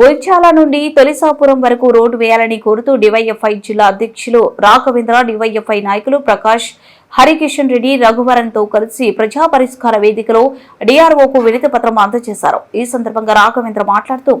ఉల్చాల నుండి తొలిసాపురం వరకు రోడ్డు వేయాలని కోరుతూ డివైఎఫ్ఐ జిల్లా అధ్యక్షులు రాఘవేంద్ర డివైఎఫ్ఐ నాయకులు ప్రకాష్ హరికిషన్ రెడ్డి రఘువరన్తో కలిసి ప్రజా పరిష్కార వేదికలో డిఆర్ఓకు వినతి పత్రం అందజేశారు. ఈ సందర్భంగా రాఘవేంద్ర మాట్లాడుతూ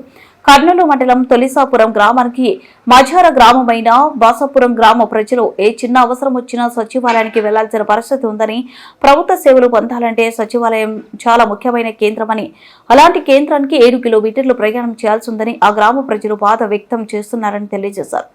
కర్నూలు మండలం తొలిసాపురం గ్రామానికి మజార గ్రామమైన బాసాపురం గ్రామ ప్రజలు ఏ చిన్న అవసరం వచ్చినా సచివాలయానికి వెళ్ళాల్సిన పరిస్థితి ఉందని ప్రభుత్వ సేవలు పొందాలంటే సచివాలయం చాలా ముఖ్యమైన కేంద్రమని అలాంటి కేంద్రానికి ఏడు కిలోమీటర్లు ప్రయాణం చేయాల్సి ఉందని ఆ గ్రామ ప్రజలు బాధ వ్యక్తం చేస్తున్నారని తెలియజేశారు.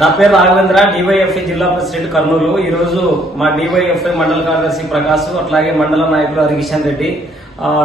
నా పేరు రాఘవేంద్ర డివైఎఫ్ఐ జిల్లా ప్రెసిడెంట్ కర్నూలు. ఈ రోజు మా డివైఎఫ్ఐ మండల కార్యదర్శి ప్రకాష్ అట్లాగే మండల నాయకులు హరికిషన్ రెడ్డి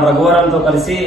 రఘువరంతో కలిసి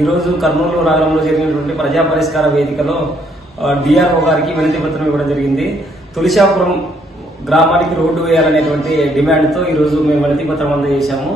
ఈ రోజు కర్నూలు నగరంలో జరిగినటువంటి ప్రజా పరిష్కార వేదికలో డిఆర్ఓ గారికి వినతి పత్రం ఇవ్వడం జరిగింది. తులసాపురం గ్రామానికి రోడ్డు వేయాలనేటువంటి డిమాండ్తో ఈ రోజు మేము వినతి పత్రం అందజేశాము.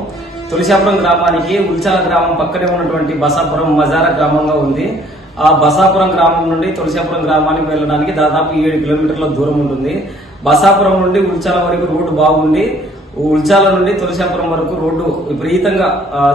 తులసాపురం గ్రామానికి ఉల్చాల గ్రామం పక్కనే ఉన్నటువంటి బసాపురం మజారా గ్రామంగా ఉంది. ఆ బసాపురం గ్రామం నుండి తులసాపురం గ్రామానికి వెళ్ళడానికి దాదాపు ఏడు కిలోమీటర్ల దూరం ఉంటుంది. బసాపురం నుండి ఉల్చాల వరకు రోడ్డు బాగుండి ఉల్చాల నుండి తులసాపురం వరకు రోడ్డు విపరీతంగా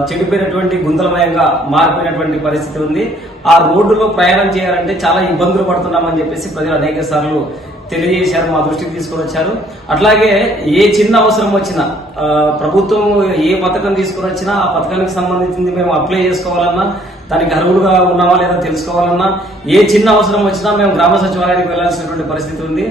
చెడిపోయినటువంటి గుంతలమయంగా మారిపోయినటువంటి పరిస్థితి ఉంది. ఆ రోడ్డులో ప్రయాణం చేయాలంటే చాలా ఇబ్బందులు పడుతున్నామని చెప్పేసి ప్రజలు అనేక సార్లు తెలియజేశారు మా దృష్టికి తీసుకొని వచ్చారు. అట్లాగే ఏ చిన్న అవసరం వచ్చినా ప్రభుత్వం ఏ పథకం తీసుకొని వచ్చినా ఆ పథకానికి సంబంధించింది మేము అప్లై చేసుకోవాలన్నా దానికి అర్హులుగా ఉన్నామా లేదా తెలుసుకోవాలన్నా ఏ చిన్న అవసరం వచ్చినా మేము గ్రామ సచివాలయానికి వెళ్ళాల్సినటువంటి పరిస్థితి ఉంది.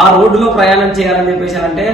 ఆ రోడ్డులో ప్రయాణం చేయాలని చెప్పేసి అంటే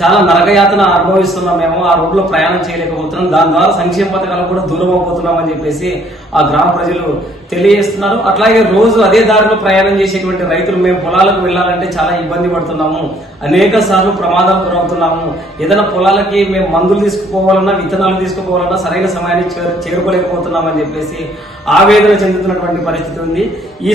చాలా నరకయాతన అనుభవిస్తున్నాం మేము. ఆ రోడ్లో ప్రయాణం చేయలేకపోతున్నాం. దాని ద్వారా సంక్షేమ పథకాలు కూడా దూరం అయిపోతున్నాం అని చెప్పేసి ఆ గ్రామ ప్రజలు తెలియజేస్తున్నారు. అట్లాగే రోజు అదే దారిలో ప్రయాణం చేసేటువంటి రైతులు మేము పొలాలకు వెళ్ళాలంటే చాలా ఇబ్బంది పడుతున్నాము. అనేక సార్లు ప్రమాదాలు గురవుతున్నాము. ఏదైనా పొలాలకి మేము మందులు తీసుకుపోవాలన్నా విత్తనాలు తీసుకుపోవాలన్నా సరైన సమయానికి చేరుకోలేకపోతున్నామని చెప్పేసి ఆవేదన చెందుతున్నటువంటి పరిస్థితి ఉంది. ఈ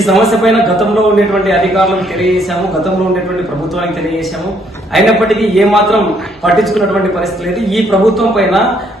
సమస్య పైన గతంలో ఉండేటువంటి అధికారులకు తెలియజేశాము. గతంలో ఉండేటువంటి ప్రభుత్వానికి తెలియజేశాము. అయినప్పటికీ ఏమాత్రం పట్టించుకున్నటువంటి పరిస్థితి లేదు. ఈ ప్రభుత్వం పైన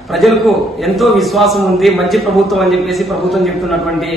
ప్రజలకు ఎంతో విశ్వాసం ఉంది మంచి ప్రభుత్వం అని చెప్పేసి ప్రభుత్వం చెప్తున్నటువంటి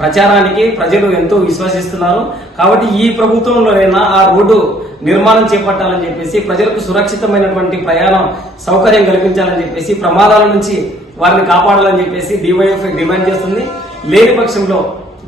ప్రచారానికి ప్రజలు ఎంతో విశ్వసిస్తున్నారు. కాబట్టి ఈ ప్రభుత్వంలోనైనా ఆ రోడ్డు నిర్మాణం చేపట్టాలని చెప్పేసి ప్రజలకు సురక్షితమైనటువంటి ప్రయాణం సౌకర్యం కల్పించాలని చెప్పేసి ప్రమాదాల నుంచి వారిని కాపాడాలని చెప్పేసి డివైఎఫ్ఐ డిమాండ్ చేస్తుంది. లేని పక్షంలో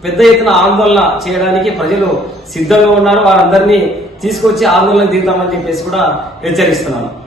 పెద్ద ఎత్తున ఆందోళన చేయడానికి ప్రజలు సిద్ధంగా ఉన్నారు. వారందరినీ తీసుకొచ్చి ఆందోళన దిగుతామని చెప్పేసి కూడా హెచ్చరిస్తున్నాను.